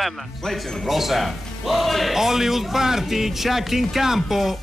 No problem. Clayton, roll sound. Hollywood Party, check in campo.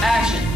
Action.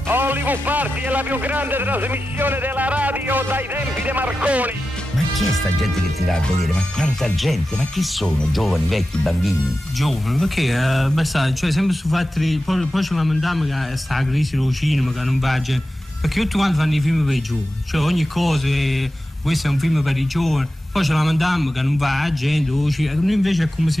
Hollywood Party è la più grande trasmissione della radio dai tempi di Marconi. Ma chi è sta gente che ti va a vedere? Ma quanta gente? Ma chi sono? Giovani, vecchi, bambini? Giovani, perché? Eh, sai, cioè, sempre su fatti. Poi, poi ci lamentiamo che sta la crisi del cinema, che non va gente. Perché tutti quanti fanno i film per i giovani. Cioè ogni cosa, è, questo è un film per i giovani. Poi ci lamentiamo che non va la gente, noi invece è come se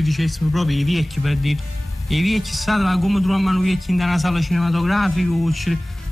dicessimo proprio i vecchi per dire. I vecchi stanno come troviamo i vecchi in una sala cinematografica.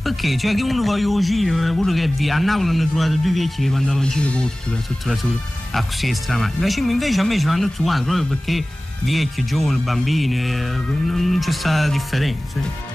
Perché? Cioè che uno voglia uscire, pure che via. A Napoli hanno trovato due vecchi che pantaloncini corti per tutta la sua a così estramare. Invece a me ci vanno tutti quanti, proprio perché vecchi, giovani, bambini, eh, non c'è stata differenza.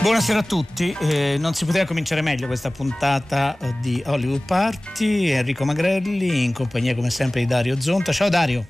Buonasera a tutti, eh, non si poteva cominciare meglio questa puntata eh, di Hollywood Party. Enrico Magrelli in compagnia come sempre di Dario Zonta. Ciao Dario.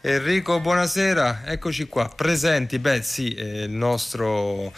Enrico, buonasera, eccoci qua, presenti. Beh, sì, eh, il nostro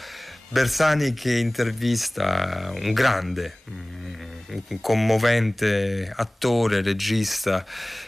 Bersani che intervista un grande, un commovente attore, regista,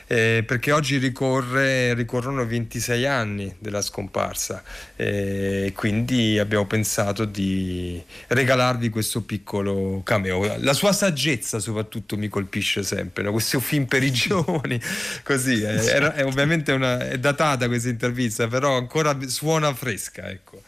eh, perché oggi ricorre, ricorrono 26 anni della scomparsa e eh, quindi abbiamo pensato di regalarvi questo piccolo cameo. La sua saggezza soprattutto mi colpisce sempre, no? questo film per i giovani, così, è, è, è ovviamente una, è datata questa intervista, però ancora suona fresca. Ecco.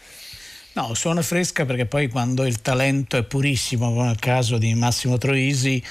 No, suona fresca perché poi quando il talento è purissimo, come nel caso di Massimo Troisi,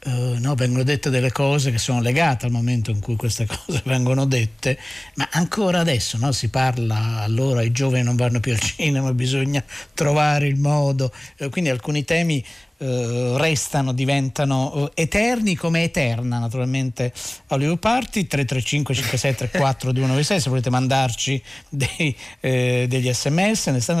eh, no, vengono dette delle cose che sono legate al momento in cui queste cose vengono dette, ma ancora adesso no, si parla, allora i giovani non vanno più al cinema, bisogna trovare il modo, eh, quindi alcuni temi eh, restano, diventano eh, eterni come eterna naturalmente Hollywood Party 335 5734 2196 se volete mandarci dei, eh, degli sms ne stanno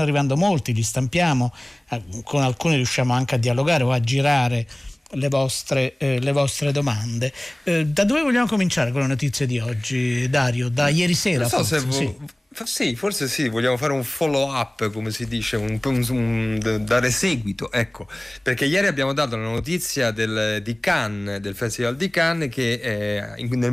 arrivando molti, li stampiamo eh, con alcuni riusciamo anche a dialogare o a girare le vostre, eh, le vostre domande. Eh, da dove vogliamo cominciare con le notizie di oggi, Dario? Da ieri sera? Non so forse, se vo- sì. Sì, forse sì, vogliamo fare un follow up, come si dice, un, un, un, dare seguito, ecco, perché ieri abbiamo dato la notizia del, di Cannes, del Festival di Cannes, che eh, nel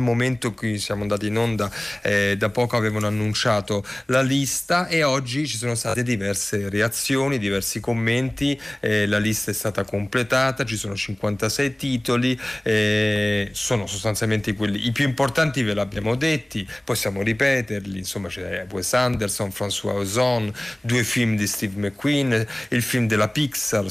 momento in cui siamo andati in onda eh, da poco avevano annunciato la lista e oggi ci sono state diverse reazioni, diversi commenti, eh, la lista è stata completata, ci sono 56 titoli, eh, sono sostanzialmente quelli, i più importanti ve l'abbiamo detti, possiamo ripeterli, insomma c'è Wes Anderson, François Ozon, due film di Steve McQueen, il film della Pixar,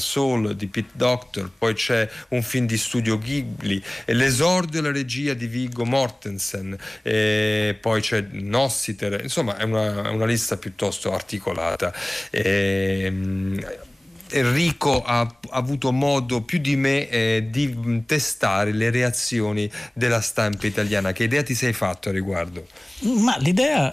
Soul di Pete Doctor, poi c'è un film di Studio Ghibli, l'esordio e la regia di Viggo Mortensen, poi c'è Nossiter, insomma è una, una lista piuttosto articolata. E, Enrico ha, ha, avuto modo più di me eh, di testare le reazioni della stampa italiana. Che idea ti sei fatto a riguardo? Ma l'idea,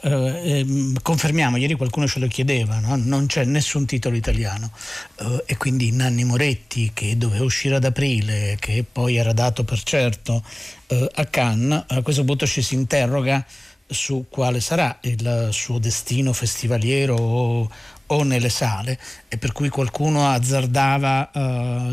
eh, ehm, confermiamo, ieri qualcuno ce lo chiedeva, no? non c'è nessun titolo italiano eh, e quindi Nanni Moretti che doveva uscire ad aprile, che poi era dato per certo eh, a Cannes, a questo punto ci si interroga su quale sarà il suo destino festivaliero o, o nelle sale e per cui qualcuno azzardava uh,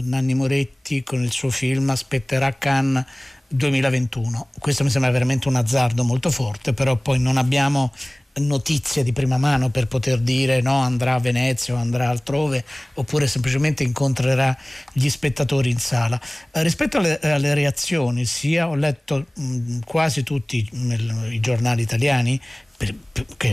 Nanni Moretti con il suo film Aspetterà Cannes 2021. Questo mi sembra veramente un azzardo molto forte, però poi non abbiamo notizie di prima mano per poter dire no, andrà a Venezia o andrà altrove oppure semplicemente incontrerà gli spettatori in sala. Eh, rispetto alle, alle, reazioni, sia ho letto mh, quasi tutti mh, i giornali italiani per, per, che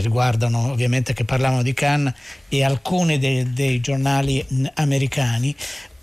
riguardano ovviamente che parlavano di Cannes e alcuni dei, dei giornali americani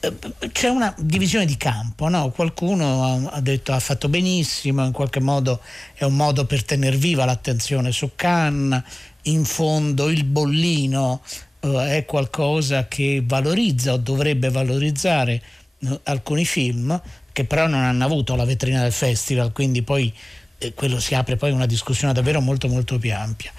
eh, c'è una divisione di campo, no? qualcuno ha detto ha fatto benissimo, in qualche modo è un modo per tenere viva l'attenzione su Cannes, in fondo il bollino eh, è qualcosa che valorizza o dovrebbe valorizzare eh, alcuni film che però non hanno avuto la vetrina del festival, quindi poi eh, quello si apre poi una discussione davvero molto molto più ampia.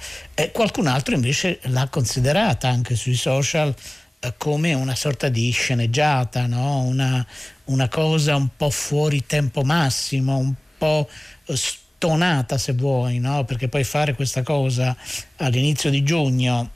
E qualcun altro invece l'ha considerata anche sui social eh, come una sorta di sceneggiata, no? una, una, cosa un po' fuori tempo massimo, un po' stonata se vuoi, no? perché poi fare questa cosa all'inizio di giugno,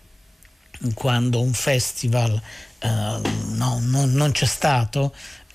quando un festival eh, no, non c'è stato,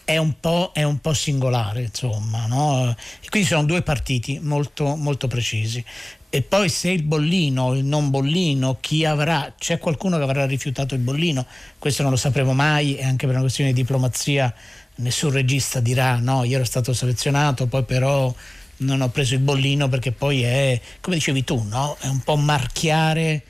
è un po', è un po singolare, insomma. No? Quindi sono due partiti molto, molto precisi. E poi se il bollino, il non bollino, chi avrà, c'è qualcuno che avrà rifiutato il bollino, questo non lo sapremo mai e anche per una questione di diplomazia nessun regista dirà no, io ero stato selezionato, poi però non ho preso il bollino perché poi è, come dicevi tu, no? è un po' marchiare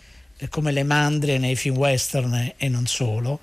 come le mandrie nei film western e non solo.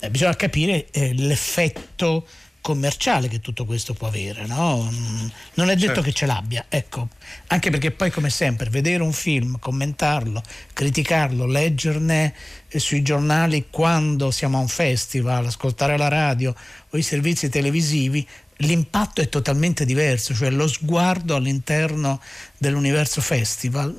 Eh, bisogna capire eh, l'effetto commerciale che tutto questo può avere, no? Mm, non è detto certo. che ce l'abbia, ecco, anche perché poi come sempre vedere un film, commentarlo, criticarlo, leggerne eh, sui giornali quando siamo a un festival, ascoltare la radio o i servizi televisivi, l'impatto è totalmente diverso, cioè lo sguardo all'interno dell'universo festival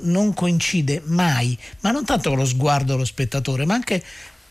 non coincide mai, ma non tanto con lo sguardo dello spettatore, ma anche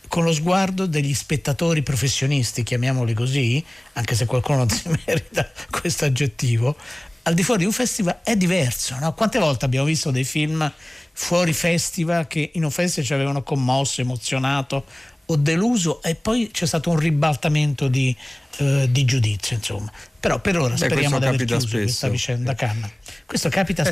con lo sguardo degli spettatori professionisti, chiamiamoli così, anche se qualcuno non si merita questo aggettivo, al di fuori di un festival è diverso. No? Quante volte abbiamo visto dei film fuori festival che in un festival ci avevano commosso, emozionato o deluso e poi c'è stato un ribaltamento di, uh, di giudizio, insomma. Però per ora Beh, speriamo di aver chiuso spesso. questa vicenda Canna. Questo capita eh,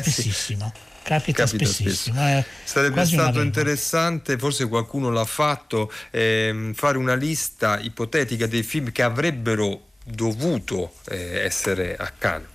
spessissimo. Sì. Capita, Capita spessissimo. Eh, Sarebbe stato interessante, forse qualcuno l'ha fatto, ehm, fare una lista ipotetica dei film che avrebbero dovuto eh, essere a Cannes.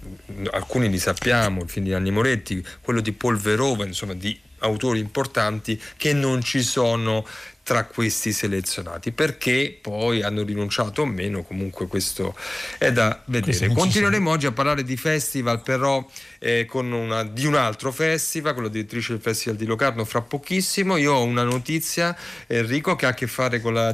Alcuni li sappiamo, il film di Nanni Moretti, quello di Paul Verhoeven, insomma di autori importanti che non ci sono tra questi selezionati perché poi hanno rinunciato o meno comunque questo è da vedere. continueremo oggi a parlare di festival però eh, una, di un altro festival quello direttrice del festival di Locarno fra pochissimo. Io ho una notizia Enrico che ha a che fare con la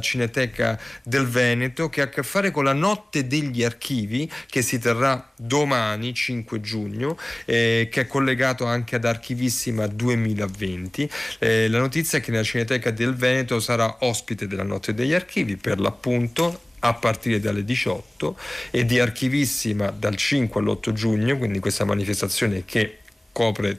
Cineteca del Veneto che ha a che fare con la notte degli archivi che si terrà domani 5 giugno eh, che è collegato anche ad Archivissima 2020 eh, la notizia è che nella Cineteca del Veneto sarà ospite della Notte degli Archivi per l'appunto a partire dalle 18 e di Archivissima dal 5 all'8 giugno, quindi questa manifestazione che copre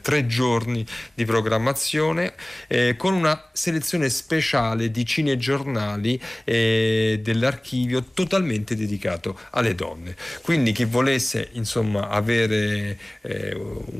tre giorni di programmazione eh, con una selezione speciale di cinegiornali eh, dell'archivio totalmente dedicato alle donne. Quindi chi volesse insomma avere, eh,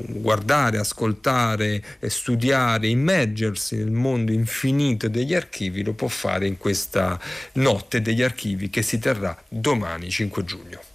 guardare, ascoltare, studiare, immergersi nel mondo infinito degli archivi lo può fare in questa notte degli archivi che si terrà domani 5 giugno.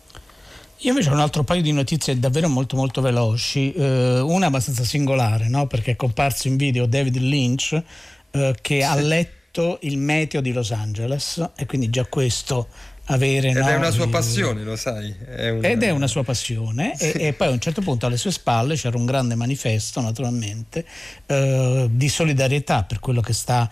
Io invece ho un altro paio di notizie davvero molto molto veloci, uh, una abbastanza singolare, no? perché è comparso in video David Lynch uh, che sì. ha letto il meteo di Los Angeles e quindi già questo avere... Ed no, è una sua passione, lo sai. È una... Ed è una sua passione sì. e, e, poi a un certo punto alle sue spalle c'era un grande manifesto naturalmente uh, di solidarietà per quello che sta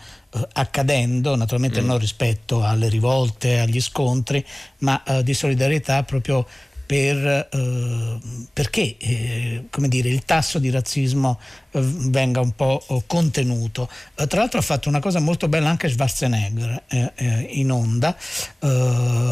accadendo, naturalmente mm. non rispetto alle rivolte, agli scontri, ma di solidarietà proprio per, eh, perché eh, dire, il tasso di razzismo eh, venga un po' contenuto. Eh, tra l'altro ha fatto una cosa molto bella anche Schwarzenegger eh, eh, in onda,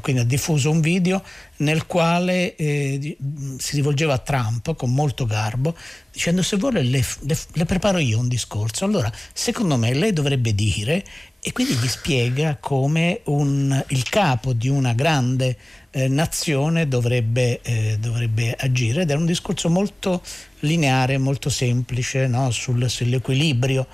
quindi ha diffuso un video nel quale si rivolgeva a Trump con molto garbo dicendo se vuole le, le, le preparo io un discorso. Allora, secondo me lei dovrebbe dire e quindi gli spiega come un, il capo di una grande eh, nazione dovrebbe, eh, dovrebbe, agire ed è un discorso molto lineare, molto semplice no? Sul, sull'equilibrio,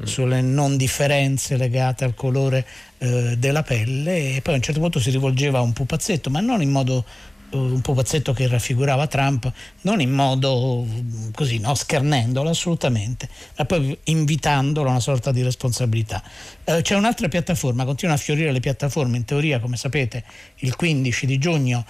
mm. sulle non differenze legate al colore eh, della pelle e poi a un certo punto si rivolgeva a un pupazzetto, ma non in modo un pupazzetto che raffigurava Trump, non in modo così, no, schernendolo assolutamente, ma poi invitandolo a una sorta di responsabilità. Eh, c'è un'altra piattaforma, continuano a fiorire le piattaforme, in teoria, come sapete, il 15 di giugno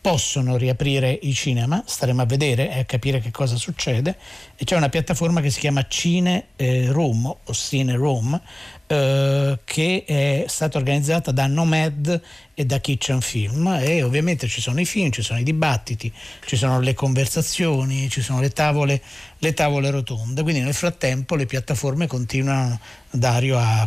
possono riaprire i cinema, staremo a vedere e a capire che cosa succede. E c'è una piattaforma che si chiama Cine eh, Room o Cine Room, eh, che è stata organizzata da Nomad e da Kitchen Film e ovviamente ci sono i film, ci sono i dibattiti, ci sono le conversazioni, ci sono le tavole, le tavole rotonde, quindi nel frattempo le piattaforme continuano Dario a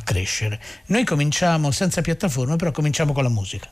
crescere. Noi cominciamo senza piattaforme, però cominciamo con la musica.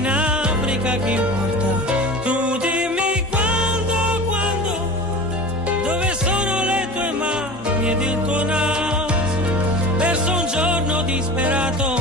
In Africa chi importa? Tu dimmi quando, quando, dove sono le tue mani ed il tuo naso, verso un giorno disperato,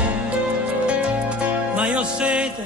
ma io ho sete,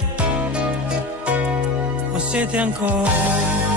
ho sete ancora.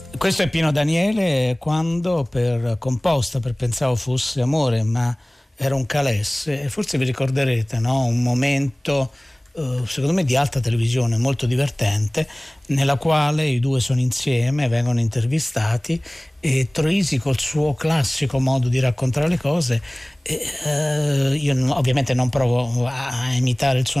Questo è Pino Daniele quando per composta, per pensavo fosse amore, ma era un calesse. Forse vi ricorderete, no? Un momento eh, secondo me di alta televisione, molto divertente, nella quale i due sono insieme, vengono intervistati e Troisi col suo classico modo di raccontare le cose, eh, io ovviamente non provo a imitare il suo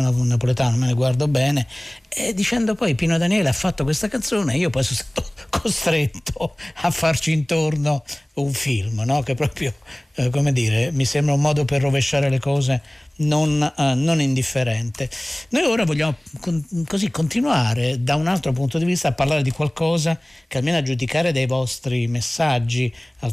napoletano, me ne guardo bene, e dicendo poi Pino Daniele ha fatto questa canzone, io poi sono stato costretto a farci intorno un film, no? che proprio, eh, come dire, mi sembra un modo per rovesciare le cose non, eh, non indifferente. Noi ora vogliamo con- così continuare da un altro punto di vista a parlare di qualcosa che almeno a giudicare dai vostri messaggi al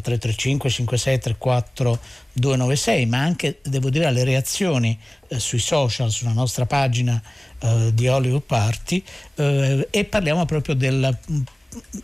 335 56 34 296, ma anche devo dire alle reazioni eh, sui social, sulla nostra pagina eh, di Hollywood Party eh, e parliamo proprio del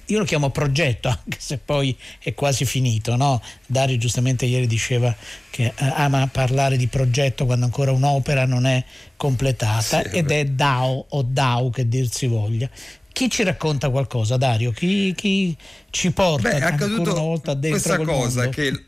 io lo chiamo progetto, anche se poi è quasi finito. No? Dario giustamente ieri diceva che eh, ama parlare di progetto quando ancora un'opera non è completata Sì, ed è DAO o DAO che dir si voglia. Chi ci racconta qualcosa, Dario? Chi, chi ci porta Beh, è ancora accaduto una volta dentro questa cosa mondo? che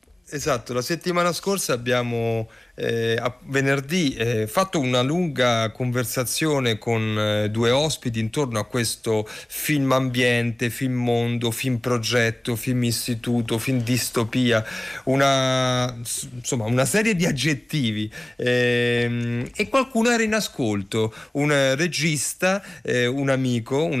esatto, la settimana scorsa abbiamo eh, a- venerdì eh, fatto una lunga conversazione con eh, due ospiti intorno a questo film ambiente, film mondo, film progetto, film istituto, film distopia, una, insomma, una serie di aggettivi ehm, e qualcuno era in ascolto, un regista, eh, un amico, un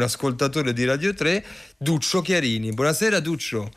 ascoltatore di Radio 3, Duccio Chiarini. Buonasera Duccio.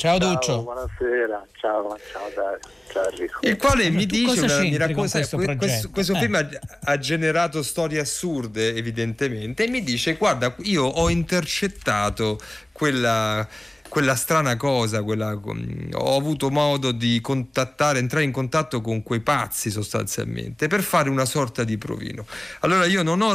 Ciao Ciao, Duccio. buonasera, ciao, ciao Dario. Il quale mi dice, cosa una- mi racconta, questo questo, questo Eh. film ha, ha generato storie assurde evidentemente e mi dice guarda io ho intercettato quella quella strana cosa, quella, ho avuto modo di contattare, entrare in contatto con quei pazzi sostanzialmente per fare una sorta di provino. Allora io non ho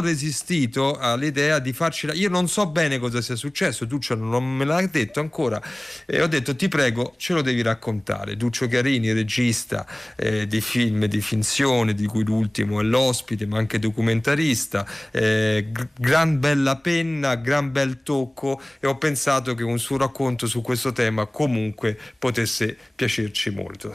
resistito all'idea di farci, io non so bene cosa sia successo, Duccio non me l'ha detto ancora e ho detto ti prego ce lo devi raccontare. Duccio Carini, regista eh, di film di finzione, di cui l'ultimo è l'ospite, ma anche documentarista, eh, gran bella penna, gran bel tocco e ho pensato che un suo racconto su questo tema comunque potesse piacerci molto.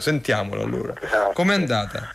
Sentiamolo allora. Com'è andata?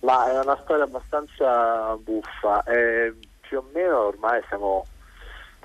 Ma è una storia abbastanza buffa. Eh, più o meno ormai siamo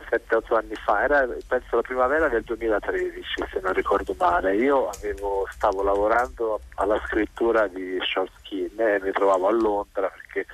7-8 anni fa, era penso la primavera del 2013 se non ricordo male, io avevo, stavo lavorando alla scrittura di Short Skin e mi trovavo a Londra perché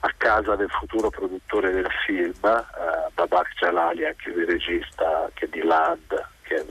a casa del futuro produttore del film, eh, Babak Jalali, anche il regista che di Land, che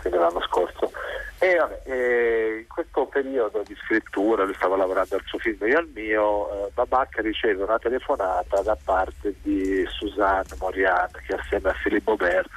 quindi l'anno scorso. E vabbè, eh, in questo periodo di scrittura, lui stava lavorando al suo film e al mio, eh, Babak riceve una telefonata da parte di Suzanne Morian, che assieme a Philippe Aubert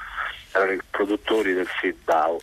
erano i produttori del film DAO.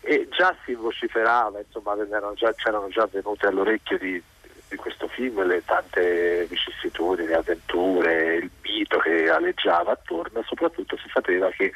E già si vociferava, insomma, già, c'erano già venute all'orecchio di, di questo film le tante vicissitudini, avventure, il mito che aleggiava attorno e soprattutto si sapeva che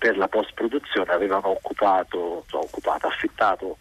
per la post produzione avevano occupato, cioè, occupato, affittato un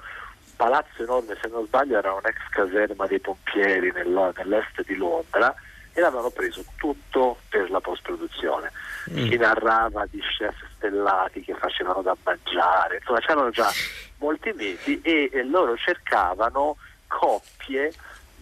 palazzo enorme, se non sbaglio era un'ex caserma dei pompieri nell'est di Londra e l'avevano preso tutto per la post produzione. Mm. Chi narrava di chef stellati che facevano da mangiare, insomma c'erano già molti miti e, e loro cercavano coppie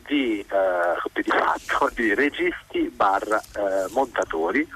di, eh, coppie di fatto di registi barra eh, montatori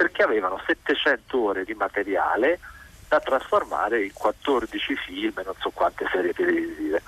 perché avevano 700 ore di materiale da trasformare in 14 film e non so quante serie televisive.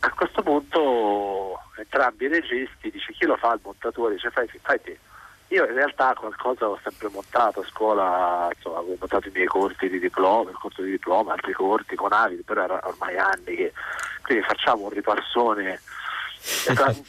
A questo punto entrambi i registi dice chi lo fa il montatore? Dice fai, fai te. Io in realtà qualcosa ho sempre montato a scuola, insomma, avevo montato i miei corsi di diploma, il corso di diploma, altri corsi con Avid, però era ormai anni che quindi facciamo un ripassone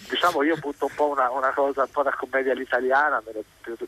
diciamo io butto un po' una, una, cosa un po' da commedia all'italiana, me lo,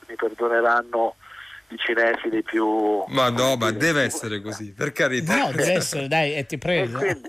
mi perdoneranno i cinefili più... Ma no, ma deve essere così, per carità. No, deve essere, dai, e ti prego. E quindi,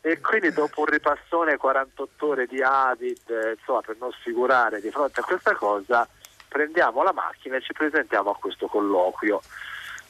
e quindi dopo un ripassone 48 ore di Avid, eh, insomma, per non sfigurare di fronte a questa cosa, prendiamo la macchina e ci presentiamo a questo colloquio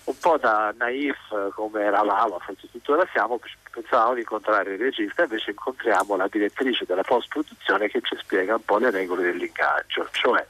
un po' da naif come eravamo, forse tuttora siamo, pensavamo di incontrare il regista, invece incontriamo la direttrice della post produzione che ci spiega un po' le regole dell'ingaggio, cioè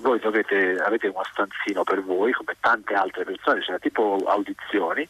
voi dovete, avete uno stanzino per voi, come tante altre persone, c'è tipo audizioni,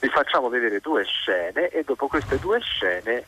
vi facciamo vedere due scene e dopo queste due scene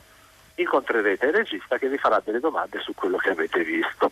incontrerete il regista che vi farà delle domande su quello che avete visto.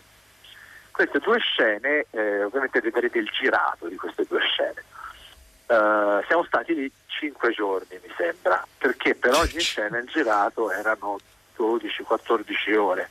Queste due scene, eh, ovviamente vedrete il girato di queste due scene Uh, siamo stati lì 5 giorni mi sembra, perché per ogni scena il girato erano 12-14 ore,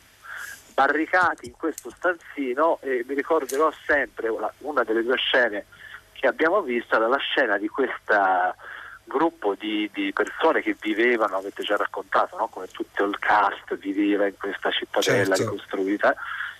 barricati in questo stanzino e mi ricorderò sempre una, una delle due scene che abbiamo visto era la scena di questo gruppo di, di, persone che vivevano, avete già raccontato, no? come tutto il cast viveva in questa cittadella certo. ricostruita,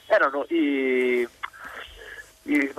erano i il,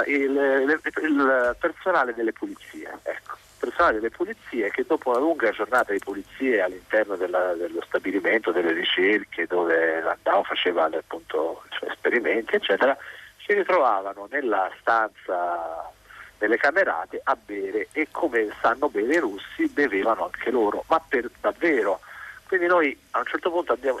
il, il, personale delle pulizie. Ecco, personale delle pulizie che dopo una lunga giornata di pulizie all'interno della, dello stabilimento, delle ricerche dove Landau faceva appunto suoi esperimenti, eccetera, si ritrovavano nella stanza delle camerate a bere e come sanno bere i russi bevevano anche loro, ma per davvero. Quindi noi a un certo punto abbiamo,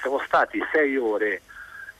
siamo stati sei ore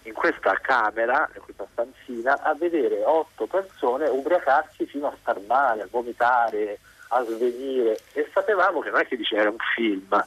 in questa camera, in questa stanzina, a vedere otto persone ubriacarsi fino a star male, a vomitare, a svenire e sapevamo che non è che dice era un film,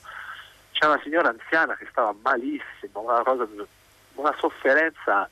c'è una signora anziana che stava malissimo, una, cosa, una sofferenza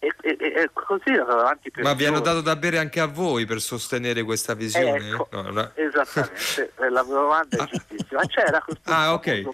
e, e, e, così andava avanti per Ma vi hanno dato da bere anche a voi per sostenere questa visione? Ecco, no, no. Esattamente, la domanda è ah. giustissima. C'era questo ah, ok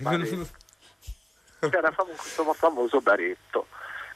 c'era questo famoso baretto.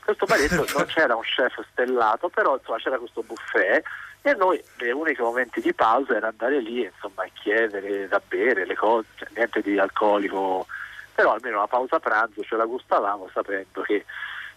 Questo baretto non c'era un chef stellato, però insomma, c'era questo buffet e noi nei unici momenti di pausa era andare lì insomma, a chiedere da bere le cose, cioè, niente di alcolico, però almeno la pausa pranzo ce la gustavamo sapendo che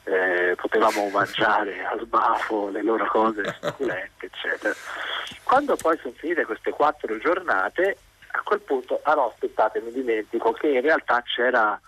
eh, potevamo mangiare a sbafo le loro cose succulente, eccetera. Quando poi sono finite queste quattro giornate, a quel punto, ah no, aspettate, mi dimentico che in realtà c'era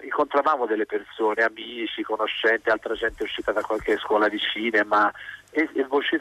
incontravamo delle persone, amici, conoscenti, altra gente uscita da qualche scuola di cinema e, e voci,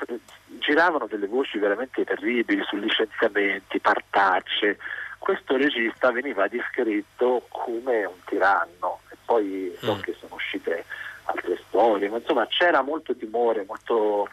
giravano delle voci veramente terribili su licenziamenti, partacce. Questo regista veniva descritto come un tiranno e poi so mm. che sono uscite altre storie, ma insomma c'era molto timore, molto...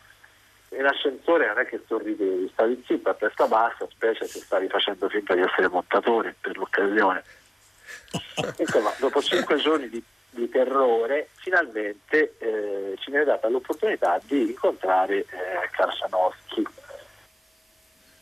In ascensore non è che sorridevi, stavi zitto a testa bassa, specie se stavi facendo finta di essere montatore per l'occasione. Insomma, dopo cinque giorni di, di terrore, finalmente eh, ci viene data l'opportunità di incontrare eh, Karsanowski.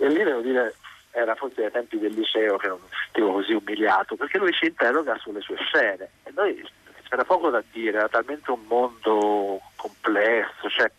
E lì devo dire, era forse ai tempi del liceo che non mi sentivo così umiliato, perché lui ci interroga sulle sue scene. E noi c'era poco da dire, era talmente un mondo complesso, cioè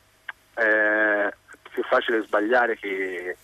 eh, più facile sbagliare che,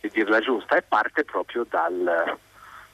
che dirla giusta, e parte proprio dal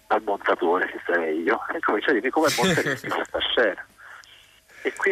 al montatore che sarei io. E comincia a dirmi come monteresti questa scena.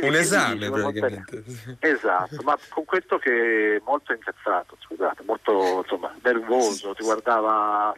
Un esame praticamente. Esatto ma con questo che molto incazzato scusate molto insomma nervoso ti guardava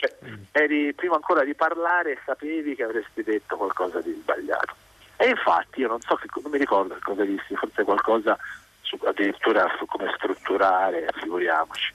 cioè, eri prima ancora di parlare e sapevi che avresti detto qualcosa di sbagliato. E infatti io non so che, non mi ricordo che cosa dissi forse qualcosa su, addirittura su come strutturare figuriamoci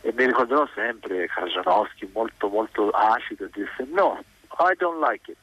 e mi ricorderò sempre Krajanowski molto molto acido disse no, I don't like it.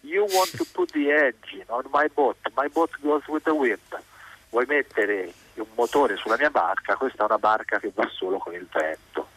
You want to put the engine on my boat. My boat goes with the wind. Vuoi mettere un motore sulla mia barca? Questa è una barca che va solo con il vento.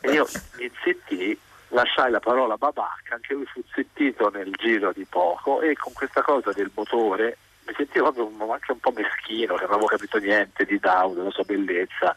E io mi zitti lasciai la parola babacca anche lui fu zittito nel giro di poco e con questa cosa del motore mi sentivo anche un po' meschino che non avevo capito niente di Dow, della sua bellezza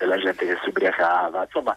della gente che si ubriacava, insomma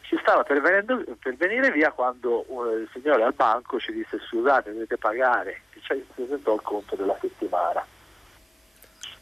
ci stava per, venendo, per venire via quando uh, il signore al banco ci disse scusate dovete pagare e ci presentò il conto della settimana.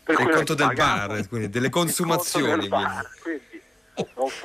Per il conto del bar, quindi delle consumazioni. Bar, quindi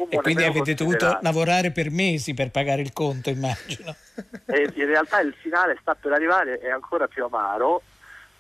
e quindi avete dovuto lavorare per mesi per pagare il conto, immagino. E in realtà il finale sta per arrivare, è ancora più amaro.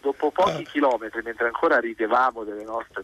Dopo pochi ah. chilometri, mentre ancora ridevamo delle nostre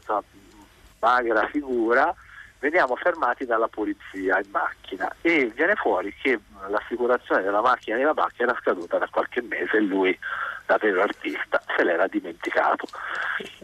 magra figura, veniamo fermati dalla polizia in macchina e viene fuori che l'assicurazione della macchina di Babacchi era scaduta da qualche mese e lui, da vero artista, se l'era dimenticato.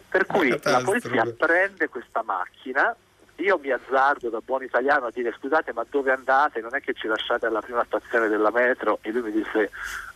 Per cui la polizia prende questa macchina, io mi azzardo da buon italiano a dire scusate ma dove andate? Non è che ci lasciate alla prima stazione della metro e lui mi disse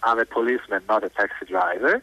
I'm a policeman, not a taxi driver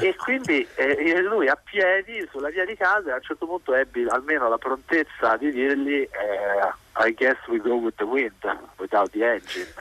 e quindi eh, lui a piedi sulla via di casa a un certo punto ebbi almeno la prontezza di dirgli eh, I guess we go with the wind without the engine.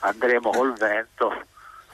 Andremo col vento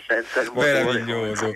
senza il motore. Meraviglioso.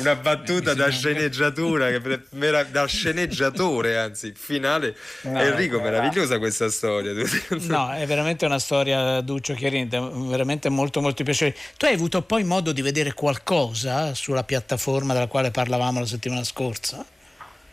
Una battuta da sceneggiatura da sceneggiatore anzi finale. No, Enrico no, meravigliosa questa storia no è veramente una storia Duccio Chiarente veramente molto molto piacevole. Tu hai avuto poi modo di vedere qualcosa sulla piattaforma della quale parlavamo la settimana scorsa?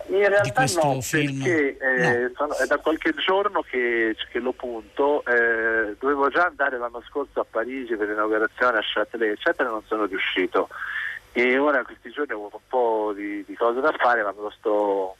In realtà no, film. perché eh, no. Sono, è da qualche giorno che, che lo punto, eh, dovevo già andare l'anno scorso a Parigi per l'inaugurazione a Châtelet, eccetera, non sono riuscito. E ora questi giorni ho un po' di, di cose da fare, ma me lo sto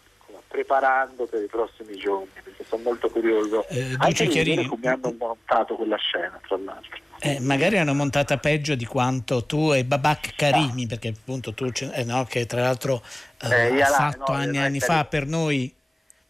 preparando per i prossimi giorni perché sono molto curioso. Eh, Anche Chiarini... come hanno montato quella scena, tra l'altro. Eh, magari hanno montata peggio di quanto tu e Babak Karimi, no. perché appunto tu, eh, no, che tra l'altro eh, eh ha fatto no, anni e anni fa per noi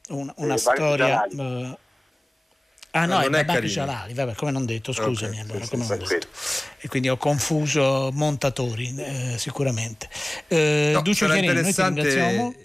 un, una storia... Uh, ah no, no è Babak Jalali, vabbè, come non detto, scusami okay, allora, come non detto. E quindi ho confuso montatori, eh, sicuramente. Eh, no, Duccio Chiarini, noi ti ringraziamo.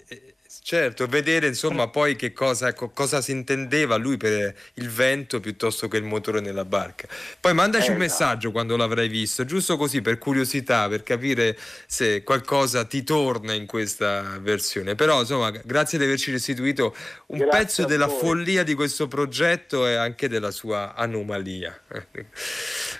Certo, vedere insomma poi che cosa, cosa, si intendeva lui per il vento piuttosto che il motore nella barca. Poi mandaci eh, un messaggio quando l'avrai visto, giusto così per curiosità, per capire se qualcosa ti torna in questa versione. Però insomma, grazie di averci restituito un grazie pezzo della voi. follia di questo progetto e anche della sua anomalia. grazie,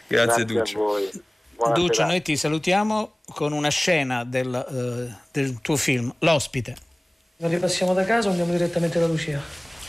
grazie Duccio. Duccio, noi ti salutiamo con una scena del, uh, del tuo film, L'ospite. Non ripassiamo da casa o andiamo direttamente da Lucia?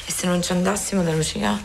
E se non ci andassimo da Lucia?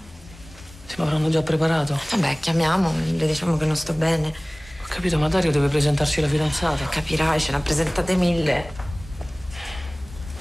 Sì, ma avranno già preparato. Vabbè, chiamiamo, le diciamo che non sto bene. Ho capito, ma Dario deve presentarsi la fidanzata. Capirai, ce ne ha presentate mille.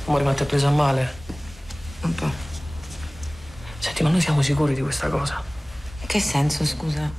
Amore, ma ti ha preso a male? Un po'. Senti, ma noi siamo sicuri di questa cosa? In che senso, scusa?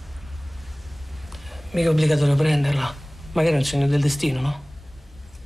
Mica è obbligatorio prenderla. Magari è un segno del destino, no?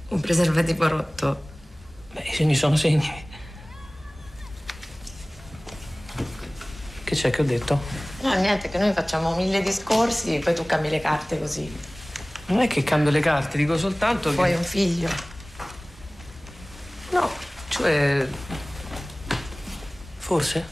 Un preservativo rotto. Beh, i segni sono segni. Che c'è che ho detto? No, niente, che noi facciamo mille discorsi, poi tu cambi le carte così. Non è che cambio le carte, dico soltanto che. Poi un figlio. No, cioè. Forse?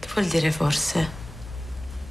Che vuol dire forse?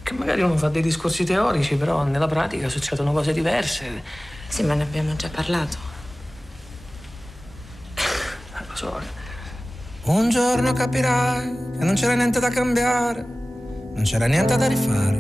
Che magari uno fa dei discorsi teorici, però nella pratica succedono cose diverse. Sì, ma ne abbiamo già parlato. Eh, lo so. Un giorno capirai che non c'era niente da cambiare, non c'era niente da rifare.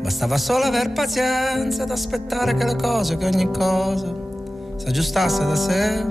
Bastava solo aver pazienza ed aspettare che le cose, che ogni cosa si aggiustasse da sé.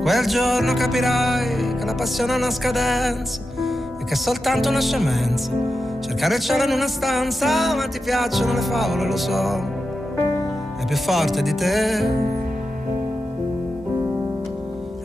Quel giorno capirai che la passione ha una scadenza e che è soltanto una scemenza. Cercare il cielo in una stanza, ma ti piacciono le favole, lo so. È più forte di te.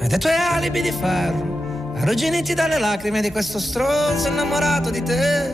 E dai tuoi alibi di ferro, arrugginiti dalle lacrime di questo stronzo innamorato di te.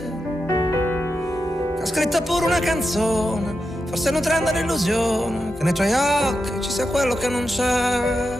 Che ha scritto pure una canzone, forse nutrendo l'illusione che nei tuoi occhi ci sia quello che non c'è.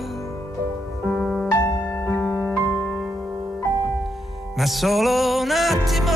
Ma solo un attimo,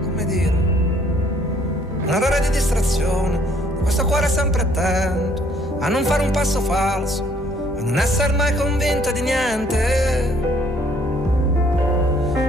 come dire, un errore di distrazione, questo cuore sempre attento a non fare un passo falso, a non essere mai convinto di niente.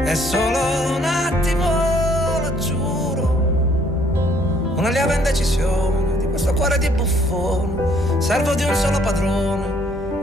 È solo un attimo, lo giuro, una lieve indecisione di questo cuore di buffone, servo di un solo padrone,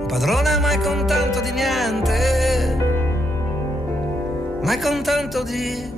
un padrone mai contento di niente. Mai contento di...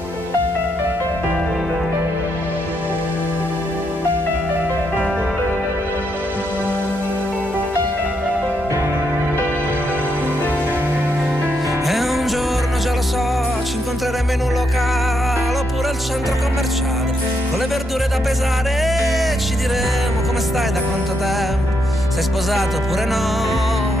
in un locale oppure al centro commerciale, con le verdure da pesare, ci diremo come stai da quanto tempo, sei sposato oppure no.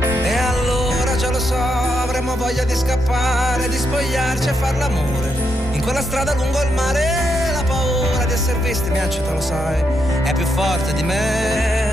E allora già lo so, avremo voglia di scappare, di spogliarci e far l'amore. In quella strada lungo il mare, la paura di essere visti mi agita, lo sai, è più forte di me.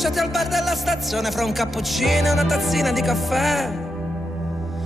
Bruciati al bar della stazione, fra un cappuccino e una tazzina di caffè.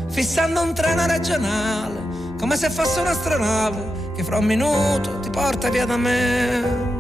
Fissando un treno regionale, come se fosse un'astronave, che fra un minuto ti porta via da me.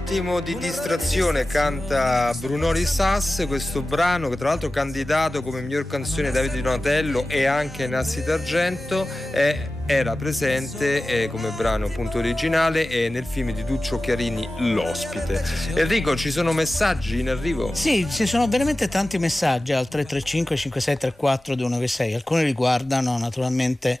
Attimo di distrazione, canta Bruno Risas, questo brano che tra l'altro candidato come miglior canzone Davide Donatello e anche Nassi d'Argento è- era presente eh, come brano appunto originale e nel film di Duccio Chiarini L'ospite. Enrico, ci sono messaggi in arrivo? Sì, ci sono veramente tanti messaggi al 335 5634 296. Alcuni riguardano naturalmente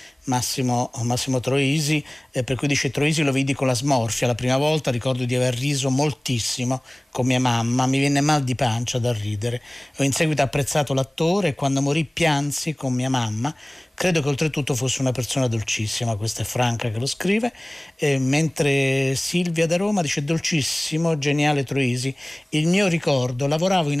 Massimo, Massimo Troisi, eh, per cui dice Troisi lo vidi con la smorfia la prima volta, ricordo di aver riso moltissimo con mia mamma, mi venne mal di pancia da ridere. Ho in seguito apprezzato l'attore e quando morì piansi con mia mamma. Credo che oltretutto fosse una persona dolcissima, questa è Franca che lo scrive, eh, mentre Silvia da Roma dice dolcissimo, geniale Troisi, il mio ricordo, lavoravo in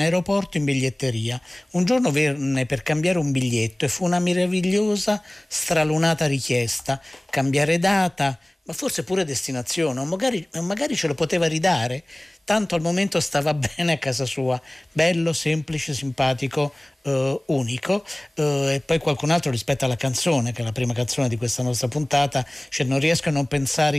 aeroporto in biglietteria, un giorno venne per cambiare un biglietto e fu una meravigliosa, stralunata richiesta, cambiare data, ma forse pure destinazione, o magari, magari ce lo poteva ridare, tanto al momento stava bene a casa sua, bello, semplice, simpatico, eh, unico. Eh, e poi qualcun altro rispetto alla canzone, che è la prima canzone di questa nostra puntata, cioè non riesco a non pensare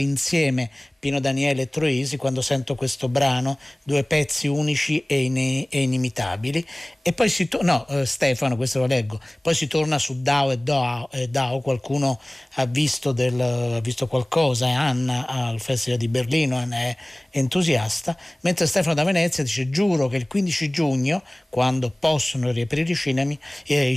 insieme Pino Daniele e Troisi quando sento questo brano, due pezzi unici e, in- e inimitabili. E poi si torna, no, eh, Stefano, questo lo leggo, poi si torna su Dao e Dao, e Dao qualcuno ha visto, del, ha visto qualcosa, Anna al Festival di Berlino ne è entusiasta, Mentre Stefano da Venezia dice giuro che il 15 giugno, quando possono riaprire i cinema, eh, i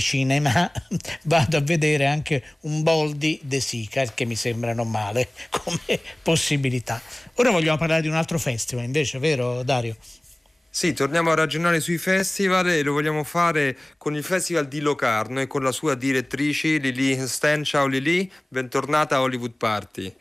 cinema vado a vedere anche un Boldi De Sica, che mi sembra non male come possibilità. Ora vogliamo parlare di un altro festival invece, vero Dario? Sì, torniamo a ragionare sui festival e lo vogliamo fare con il Festival di Locarno e con la sua direttrice Lili Sten. Ciao Lili, bentornata a Hollywood Party.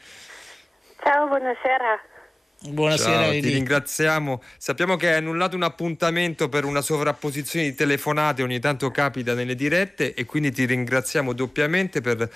Ciao, buonasera. Buonasera Ciao, ti ringraziamo. Sappiamo che hai annullato un appuntamento per una sovrapposizione di telefonate, ogni tanto capita nelle dirette e quindi ti ringraziamo doppiamente per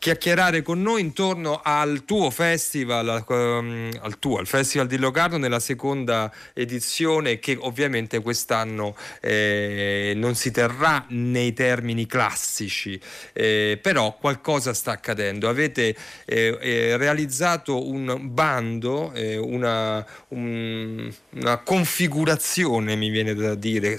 chiacchierare con noi intorno al tuo festival, al tuo, al Festival di Locarno nella seconda edizione che ovviamente quest'anno eh, non si terrà nei termini classici, eh, però qualcosa sta accadendo. Avete eh, eh realizzato un bando, eh, una, un, una configurazione, mi viene da dire,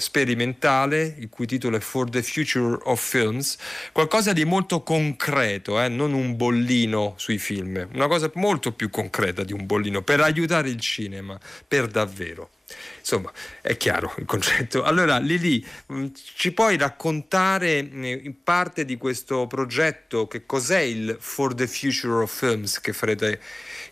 sperimentale, il cui titolo è For the Future of Films, qualcosa di molto concreto, eh, non un bollino sui film, una cosa molto più concreta di un bollino per aiutare il cinema, per davvero. Insomma, è chiaro il concetto. Allora, Lili, mm, ci puoi raccontare mm, in parte di questo progetto, che cos'è il For the Future of Films che farete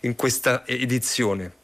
in questa edizione?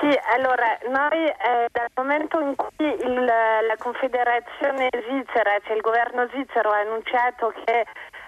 Sì, allora noi eh, dal momento in cui il, la Confederazione svizzera, cioè il governo svizzero ha annunciato che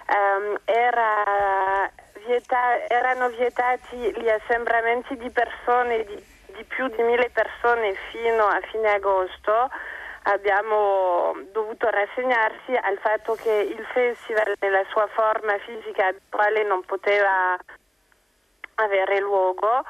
um, era vieta- erano vietati gli assembramenti di persone, di, di più di mille persone fino a fine agosto, abbiamo dovuto rassegnarsi al fatto che il festival nella sua forma fisica attuale non poteva avere luogo.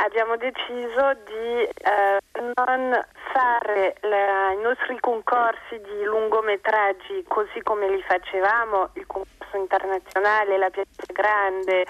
Abbiamo deciso di eh, non fare la, i nostri concorsi di lungometraggi così come li facevamo, il concorso internazionale, la Piazza Grande,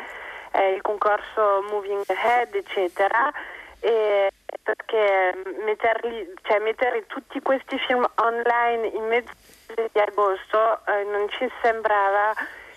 eh, il concorso Moving Ahead, eccetera, e perché metterli, cioè mettere tutti questi film online in mezzo di agosto eh, non ci sembrava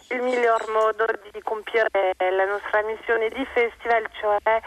il miglior modo di compiere la nostra missione di festival, cioè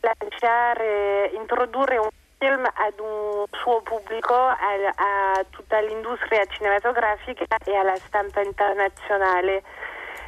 lanciare, introdurre un film ad un suo pubblico, a, a tutta l'industria cinematografica e alla stampa internazionale.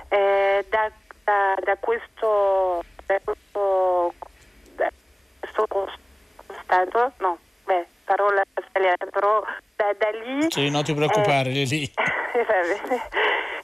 Eh, da, da, da, questo, da questo, da questo constato, no, beh, parola sbagliata, però da, da lì... Sì, non ti preoccupare, eh, lì.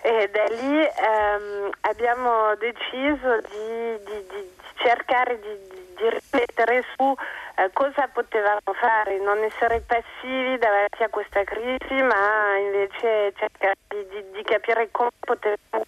e da lì ehm, abbiamo deciso di, di, di cercare di, di riflettere su eh, cosa potevamo fare, non essere passivi davanti a questa crisi, ma invece cercare di, di, di capire come potevamo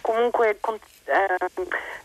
comunque con, eh,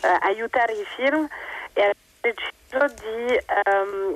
eh, aiutare i film e abbiamo deciso di um,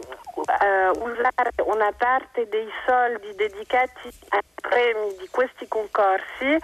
usare una parte dei soldi dedicati ai premi di questi concorsi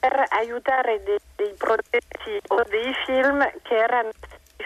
per aiutare dei, dei progetti o dei film che erano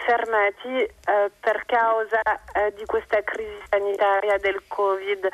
fermati eh, per causa eh, di questa crisi sanitaria del Covid.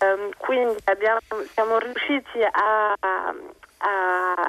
Um, quindi abbiamo, siamo riusciti a, a,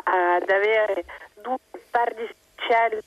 ad avere due parti speciali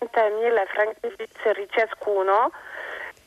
70.000 franchi svizzeri ciascuno.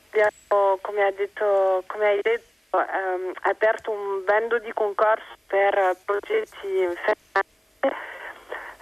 Abbiamo, come, detto, come hai detto, um, aperto un bando di concorso per progetti fermati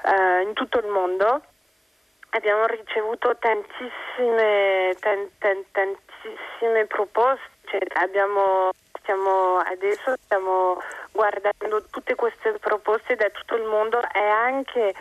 uh, in tutto il mondo abbiamo ricevuto tantissime, tan, tan, tantissime proposte, cioè abbiamo, stiamo, adesso stiamo guardando tutte queste proposte da tutto il mondo e anche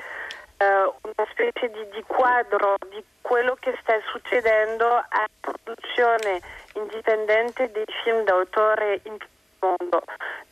uh, una specie di, di, quadro di quello che sta succedendo alla produzione indipendente dei film d'autore in tutto il mondo.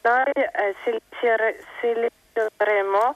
Noi eh, selezioneremo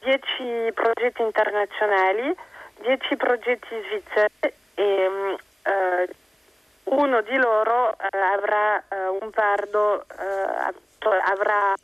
10 progetti internazionali 10 progetti svizzeri e uh, uno di loro uh, avrà uh, un pardo, avrà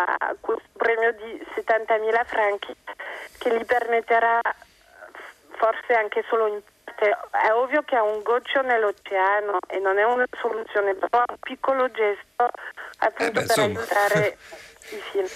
questo premio di 70.000 franchi che gli permetterà forse anche solo in parte, è ovvio che è un goccio nell'oceano e non è una soluzione, però è un piccolo gesto appunto eh beh, per aiutare i film.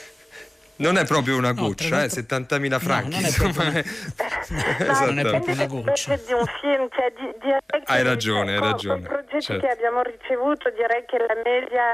Non è proprio una goccia, eh, 70.000 franchi. non è insomma, proprio- esatto. non è proprio una goccia. di un film, cioè di, che Hai ragione, hai ragione, Con i progetti certo. che abbiamo ricevuto direi che la media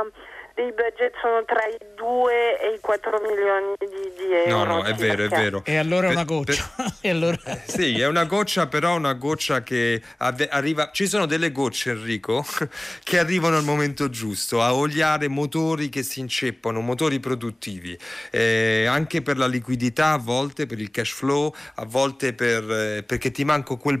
dei budget sono tra i 2 e i 4 milioni di, di euro. No, no, è vero, è vero. E allora è una Per- goccia. E allora... Sì, è una goccia, però una goccia che avve- arriva. Ci sono delle gocce, Enrico, che arrivano al momento giusto a oliare motori che si inceppano, motori produttivi, Eh, anche per la liquidità, a volte per il cash flow, a volte per, eh, perché ti manco quel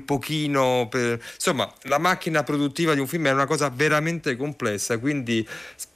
pochino. per- Insomma, la macchina produttiva di un film è una cosa veramente complessa, quindi s-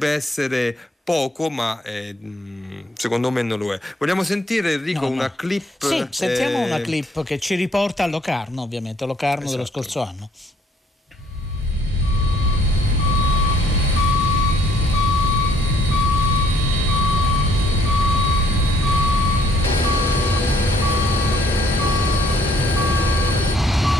potrebbe essere. Poco, ma eh, mh, secondo me non lo è. Vogliamo sentire Enrico No, no. una clip? Sì, sentiamo eh, una clip che ci riporta a Locarno, ovviamente, Locarno dello Esatto. scorso anno.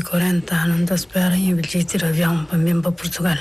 de 40 anos da espera e bilhete de avião para mim para Portugal.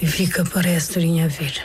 E fica para esta de minha vida.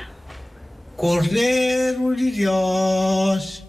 Cordeiro de Deus,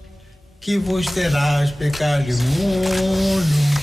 que vos terás pecado imundo,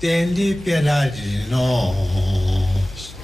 tende piedade de nós.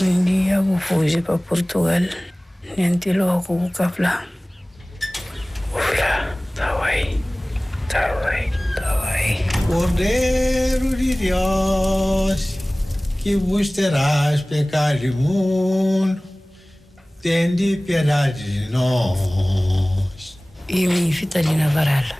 Um dia vou fugir para Portugal, nem te logo vou cá Ufla, tá aí, tá aí. Cordeiro de Deus, que vos terás pecado de mundo, tende piedade de nós. E me fitali na varala.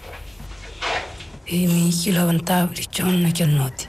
E me que levantava de chão naquela noite.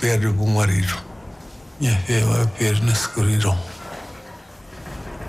Pedro o marido. Minha filha, Pedro, na escuridão.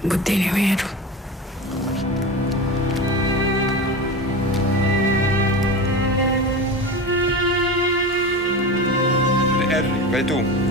Botei medo. Vai tu.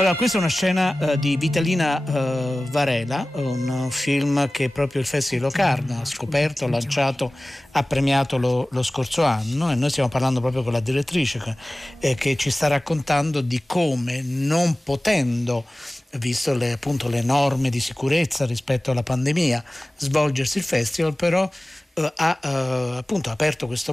Allora, questa è una scena eh, di Vitalina eh, Varela, un film che proprio il Festival Locarno ha scoperto, lanciato, ha premiato lo, lo scorso anno e noi stiamo parlando proprio con la direttrice che, eh, che ci sta raccontando di come non potendo visto le, appunto, le norme di sicurezza rispetto alla pandemia, svolgersi il festival, però eh, ha eh, appunto aperto questo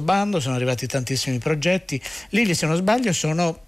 bando, sono arrivati tantissimi progetti. Lì, se non sbaglio, sono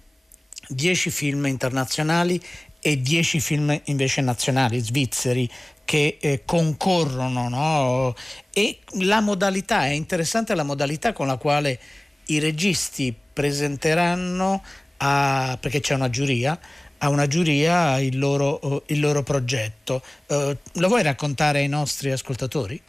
10 film internazionali e 10 film invece nazionali, svizzeri, che eh, concorrono. no? E la modalità, è interessante la modalità con la quale i registi presenteranno, a, perché c'è una giuria, a una giuria il loro, eh, il loro progetto. Eh, lo vuoi raccontare ai nostri ascoltatori?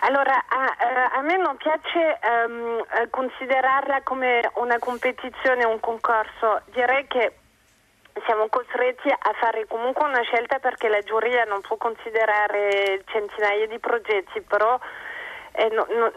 Allora, a, eh, a me non piace eh, considerarla come una competizione, un concorso. Direi che siamo costretti a fare comunque una scelta perché la giuria non può considerare centinaia di progetti, però eh, no- no-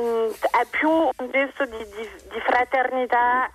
mm, è più un gesto di, di- di fraternità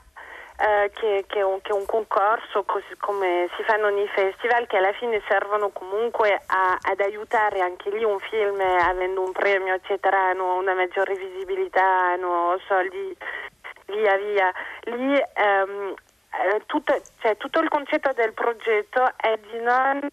eh, che, che un, che un concorso, così come si fanno nei festival, che alla fine servono comunque a- ad aiutare anche lì un film, avendo un premio, eccetera, hanno una maggiore visibilità, hanno soldi via via. Lì ehm, eh, tutto, cioè, tutto il concetto del progetto è di non,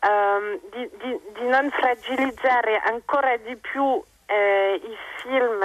ehm, di, di- di non fragilizzare ancora di più eh, i film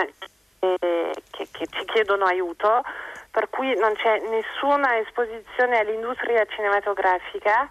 che, che- ci chiedono aiuto, per cui non c'è nessuna esposizione all'industria cinematografica.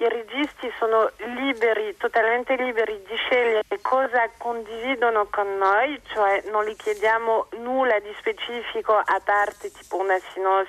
I registi sono liberi, totalmente liberi di scegliere cosa condividono con noi, cioè non gli chiediamo nulla di specifico a parte tipo una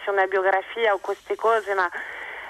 una biografia o queste cose, ma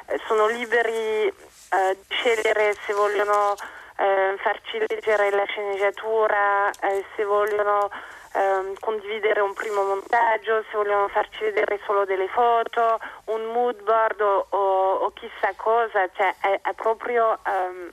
eh, sono liberi eh, di scegliere se vogliono eh, farci leggere la sceneggiatura, eh, se vogliono ehm, condividere un primo montaggio, se vogliono farci vedere solo delle foto, un mood board o, o- o chissà cosa, cioè è, è proprio ehm,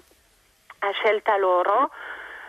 a scelta loro.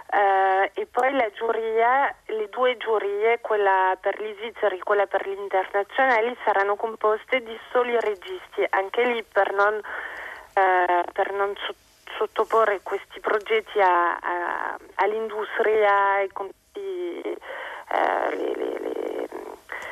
Uh, e poi la giuria, le due giurie, quella per gli svizzeri e quella per gli internazionali, saranno composte di soli registi, anche lì per non, uh, per non sottoporre questi progetti a, a, all'industria e con, i, uh, le, le, le,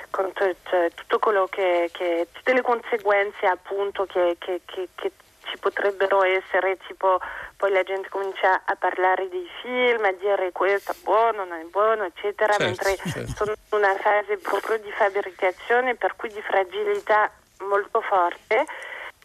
con cioè, tutto quello che, che, tutte le conseguenze appunto che, che, che ci potrebbero essere, tipo poi la gente comincia a parlare dei film, a dire questo è buono, non è buono, eccetera, certo, mentre certo. sono in una fase proprio di fabbricazione, per cui di fragilità molto forte.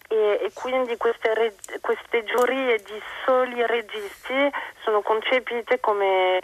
E, e quindi queste, reg- queste, giurie di soli registi sono concepite come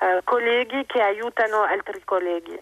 eh, colleghi che aiutano altri colleghi.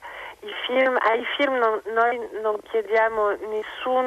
Film, ai film non, noi non chiediamo nessun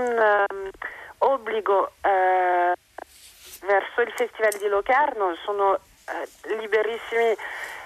um, obbligo eh, verso il Festival di Locarno, sono eh, liberissimi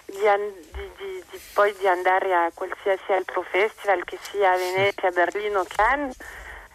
di, an- di, di, di, poi di andare a qualsiasi altro festival, che sia a Venezia, Berlino, Cannes.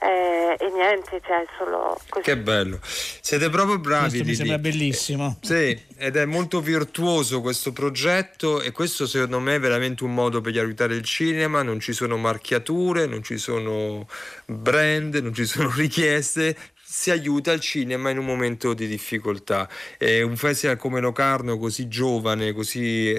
Eh, e niente, cioè solo così. Che bello, siete proprio bravi. Questo mi sembra bellissimo. Sì, ed è molto virtuoso questo progetto e questo secondo me è veramente un modo per aiutare il cinema, non ci sono marchiature, non ci sono brand, non ci sono richieste, si aiuta il cinema in un momento di difficoltà. E un festival come Locarno, così giovane, così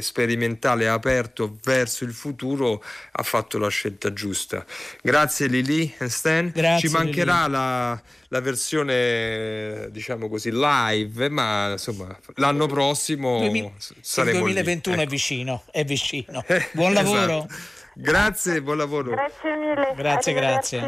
sperimentale, aperto verso il futuro, ha fatto la scelta giusta. Grazie Lili e Stan. Grazie, Ci mancherà la, la, versione, diciamo così, live, ma insomma l'anno prossimo Duemi- saremo Il 2021 lì. è ecco. vicino, è vicino. Buon lavoro. esatto. Grazie, buon lavoro. Grazie mille. Grazie, grazie.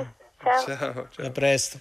Ciao. ciao. ciao. A presto.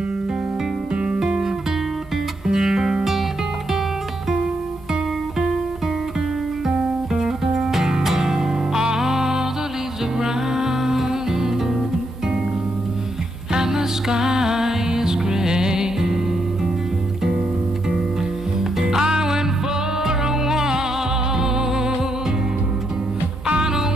Thank you.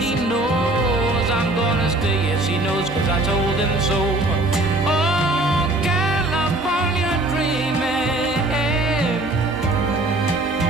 He knows I'm gonna stay. Yes, he knows cause I told him so. Oh, California dreaming.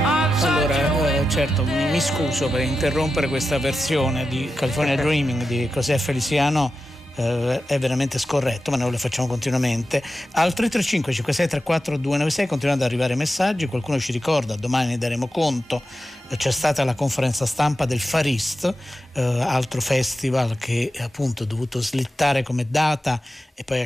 Allora, eh, certo, mi, mi scuso per interrompere questa versione di California Dreaming di José Feliciano. Eh, è veramente scorretto, ma noi lo facciamo continuamente. Al 335 56 34 296 continuano ad arrivare messaggi. Qualcuno ci ricorda, domani ne daremo conto. eh, C'è stata la conferenza stampa del Farist, eh, altro festival che appunto ha dovuto slittare come data e poi ha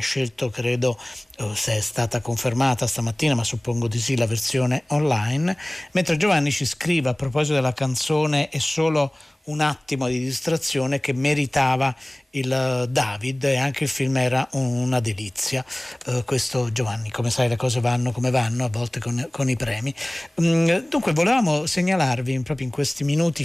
scelto, credo, eh, se è stata confermata stamattina, ma suppongo di sì, la versione online. Mentre Giovanni ci scrive a proposito della canzone è solo un attimo di distrazione che meritava il eh, David e anche il film era una delizia. Eh, questo Giovanni, come sai le cose vanno come vanno a volte con, con i premi. Mm, dunque volevamo segnalarvi proprio in questi minuti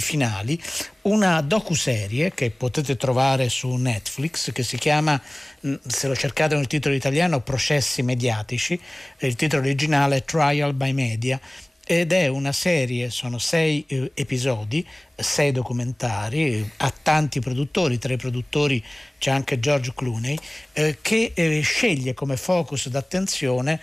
finali una docuserie che potete trovare su Netflix che si chiama, mm, se lo cercate nel titolo italiano, Processi mediatici, il titolo originale è Trial by Media ed è una serie, sono sei eh, episodi, sei documentari, ha tanti produttori, tra i produttori c'è anche George Clooney, eh, che eh, sceglie come focus d'attenzione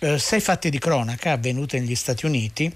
eh, sei fatti di cronaca avvenuti negli Stati Uniti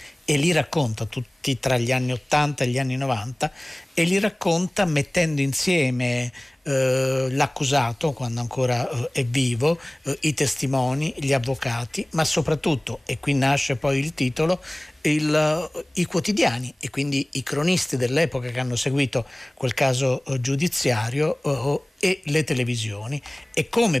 e li racconta tutti tra gli anni 80 e gli anni 90 e li racconta mettendo insieme eh, l'accusato, quando ancora eh, è vivo, eh, i testimoni, gli avvocati, ma soprattutto, e qui nasce poi il titolo, il, i quotidiani e quindi i cronisti dell'epoca che hanno seguito quel caso eh, giudiziario eh, e le televisioni. E come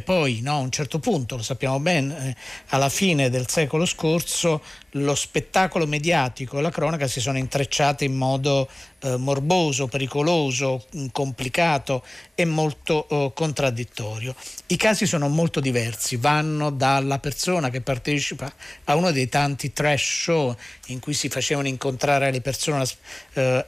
poi no, a un certo punto, lo sappiamo bene, eh, alla fine del secolo scorso lo spettacolo mediatico e la cronaca si sono intrecciate in modo eh, morboso, pericoloso, mm, complicato e molto eh, contraddittorio. I casi sono molto diversi, vanno dalla persona che partecipa a uno dei tanti trash show in cui si facevano incontrare le persone eh,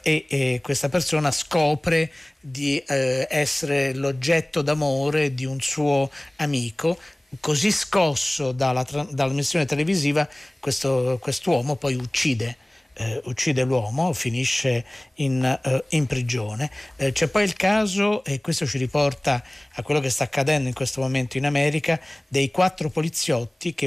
e, questa persona scopre di essere l'oggetto d'amore di un suo amico. Così scosso dalla, dalla missione televisiva, questo, quest'uomo poi uccide. Eh, uccide l'uomo, finisce in, eh, in prigione. Eh, c'è poi il caso, e questo ci riporta a quello che sta accadendo in questo momento in America, dei quattro poliziotti che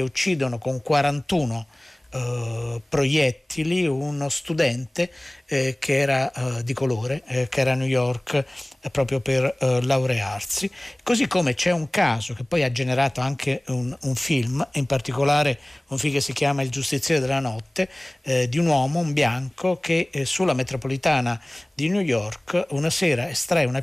uccidono con 41 Uh, proiettili uno studente eh, che era uh, di colore, eh, che era a New York eh, proprio per uh, laurearsi. Così come c'è un caso che poi ha generato anche un, un, film, in particolare un film che si chiama Il giustiziere della notte, eh, di un uomo, un bianco, che sulla metropolitana di New York una sera estrae una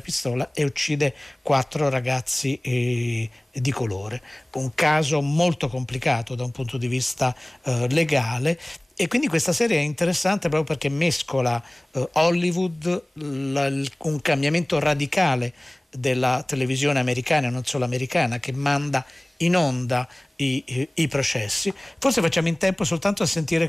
pistola e uccide quattro ragazzi di colore. Un caso molto complicato da un punto di vista eh, legale e quindi questa serie è interessante proprio perché mescola eh, Hollywood, la, un cambiamento radicale della televisione americana, non solo americana, che manda in onda i, i, i, processi. Forse facciamo in tempo soltanto a sentire,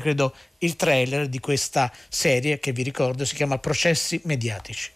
credo, il trailer di questa serie che vi ricordo si chiama Processi mediatici.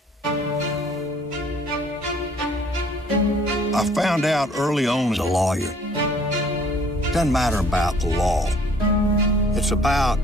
I found out early on as a lawyer. Doesn't matter about the law. It's about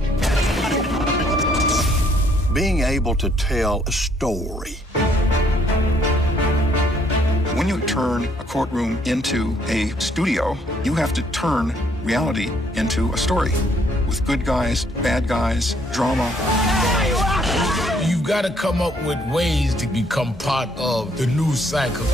being able to tell a story. When you turn a courtroom into a studio, you have to turn reality into a story with good guys, bad guys, drama. You've got to come up with ways to become part of the news cycle.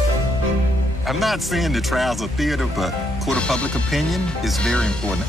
I'm not saying the trials are theater, but court of public opinion is very important.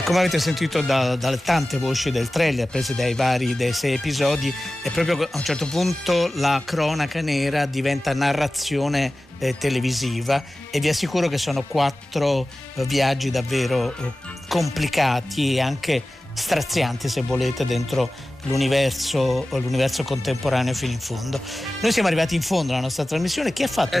Come avete sentito da, dalle tante voci del trailer prese dai vari dei sei episodi, è proprio a un certo punto la cronaca nera diventa narrazione eh, televisiva e vi assicuro che sono quattro eh, viaggi davvero eh, complicati e anche strazianti se volete dentro l'universo, l'universo, contemporaneo fino in fondo. Noi siamo arrivati in fondo alla nostra trasmissione. Chi ha fatto eh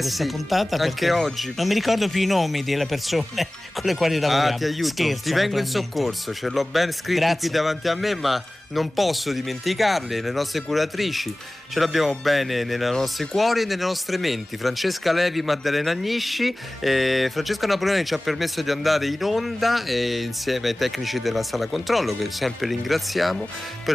questa sì, puntata? Anche oggi. Non mi ricordo più i nomi delle persone con le quali lavoriamo. Ah, ti aiuto. Scherzo, ti vengo in soccorso, ce l'ho ben scritto Grazie. qui davanti a me, ma non posso dimenticarle, le nostre curatrici. Ce l'abbiamo bene nei nostri cuori e nelle nostre menti. Francesca Levi, Maddalena Agnisci. Eh, Francesco Napoleone ci ha permesso di andare in onda eh, insieme ai tecnici della sala controllo, che sempre ringraziamo per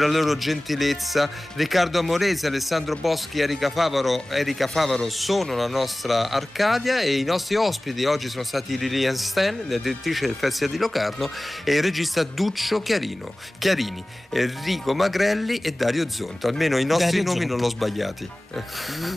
la loro gentilezza. Riccardo Amorese, Alessandro Boschi, Erika Favaro, Erika Favaro sono la nostra Arcadia e i nostri ospiti oggi sono stati Lilian Sten, la direttrice del Festival di Locarno, e il regista Duccio Chiarino, Chiarini, Enrico Magrelli e Dario Zonto. Almeno i nostri Dario nomi Zonto. non l'ho sbagliati.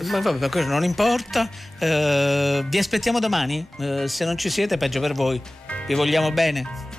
Ma vabbè, ma questo non importa. Eh, vi aspettiamo domani. Eh, se non ci siete, peggio per voi. Vi vogliamo bene.